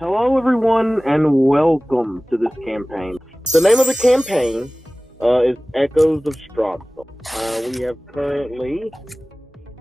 Hello, everyone, and welcome to this campaign. The name of the campaign uh, is Echoes of Strahd. Uh, we have currently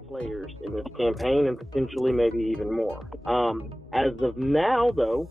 players in this campaign, and potentially maybe even more. Um, as of now, though,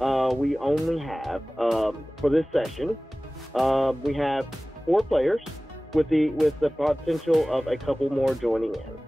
uh, we only have um, for this session. Uh, we have four players with the with the potential of a couple more joining in.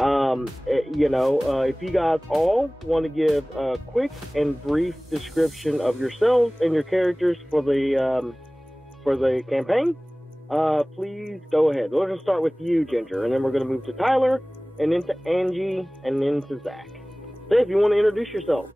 Um, eh, you know, uh, if you guys all want to give a quick and brief description of yourselves and your characters for the um, for the campaign, uh, please go ahead. We're going to start with you, Ginger, and then we're going to move to Tyler, and then to Angie, and then to Zach. Dave, you want to introduce yourself?